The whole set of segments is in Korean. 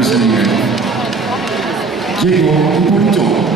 감사드립니다. 그리고 오른쪽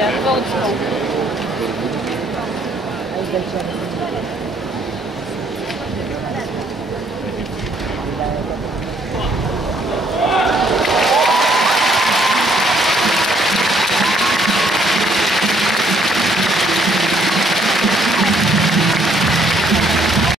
Dziękuję. Do